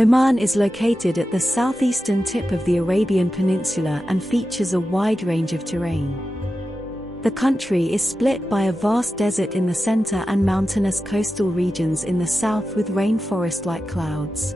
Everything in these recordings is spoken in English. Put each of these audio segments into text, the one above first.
Oman is located at the southeastern tip of the Arabian Peninsula and features a wide range of terrain. The country is split by a vast desert in the center and mountainous coastal regions in the south with rainforest-like clouds.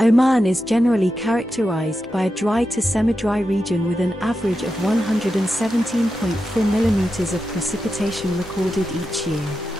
Oman is generally characterized by a dry to semi-dry region with an average of 117.4 mm of precipitation recorded each year.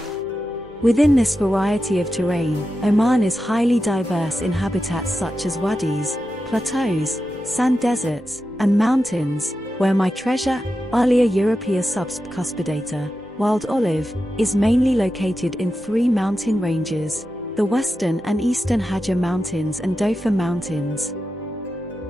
Within this variety of terrain, Oman is highly diverse in habitats such as wadis, plateaus, sand deserts, and mountains, where my treasure, Olea europaea subcuspidata, wild olive, is mainly located in three mountain ranges, the western and eastern Hajar Mountains and Dhofar Mountains.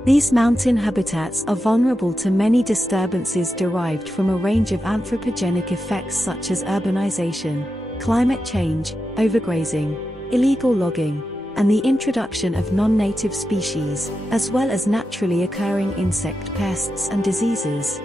These mountain habitats are vulnerable to many disturbances derived from a range of anthropogenic effects such as urbanization, climate change, overgrazing, illegal logging, and the introduction of non-native species, as well as naturally occurring insect pests and diseases.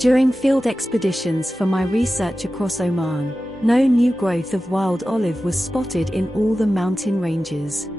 During field expeditions for my research across Oman, no new growth of wild olive was spotted in all the mountain ranges.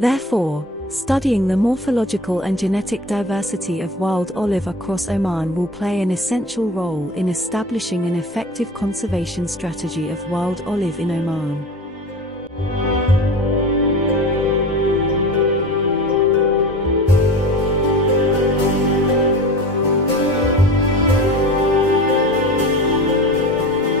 Therefore, studying the morphological and genetic diversity of wild olive across Oman will play an essential role in establishing an effective conservation strategy of wild olive in Oman.